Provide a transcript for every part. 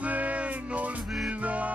hacen olvidar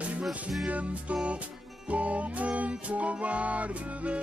y me siento como un cobarde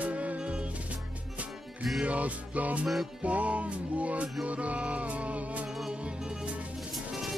que hasta me pongo a llorar.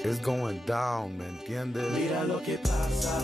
It's going down, ¿me entiendes? Mira lo que pasa.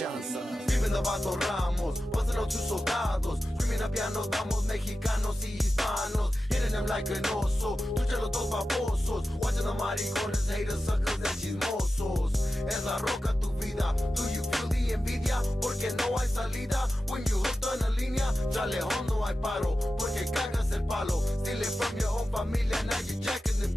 Chanza. Viven de Vato Ramos, pasan tus soldados. Screaming a piano, damos mexicanos y hispanos. Hitting them like an oso. Tuya los dos babosos. Watching the maricones, haters, suckers and chismosos. Es la roca tu vida. Do you feel the envidia? Porque no hay salida. When you hooked on a línea, ya lejos no hay paro. Porque cagas el palo. Stealing from your own familia, now you're jacking them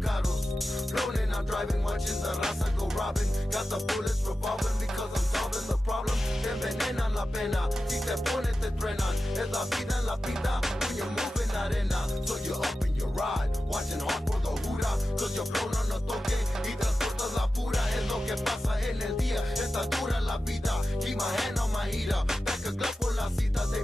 caros. Rolling, I'm driving, watching the raza robbing. Got the bullets revolving because I'm solving the problem. Te envenenan la pena. Si te pones, te trenan. Es la vida en la pinta. When you're moving arena. So you're up in your ride. Watching hard for the jura. Cause your flow no nos toque. Y transportas la pura. Es lo que pasa en el día. Está dura la vida. Keep my hand on my heater. Back a club por la cita. They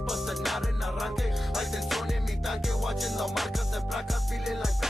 bustin' out en arranque. Hay tensión en mi tanque. Watching the marcas de placas. Feeling like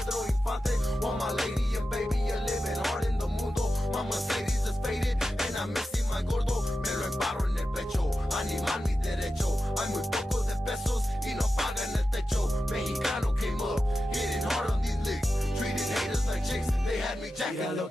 faded. And I'm missing my gordo. Me lo embarro en el pecho. Animal mi derecho. Hay muy pocos de pesos. Y no pagan el techo. Mexicano came up. Hitting hard on these licks. Treating haters like chicks. They had me jacking the